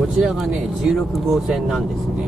こちらがね16号線なんですね。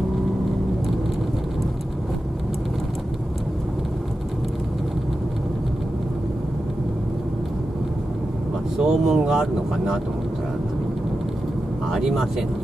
まあ総門があるのかなと思ったらありません。ね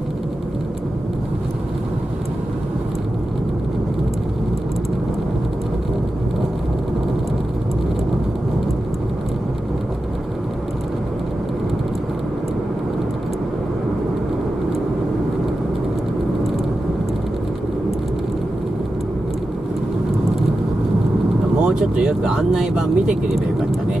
もうちょっとよく案内板見てくればよかったね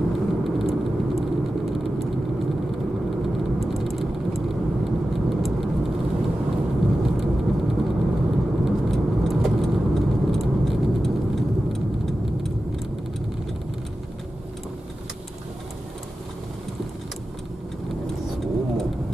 そう思う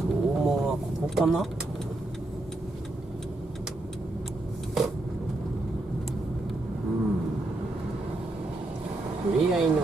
総門はこかな？うん。ふれあいの道。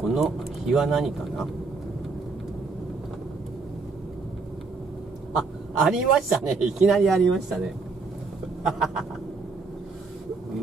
この日は何かな？ありましたね。いきなりありましたね。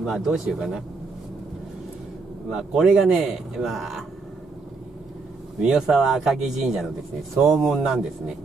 まあ、どうしようかな。まあ、これがね、まあ、三沢赤城神社のですね、総門なんですね。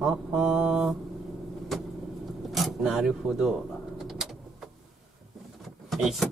あはー。なるほど。よいしょ。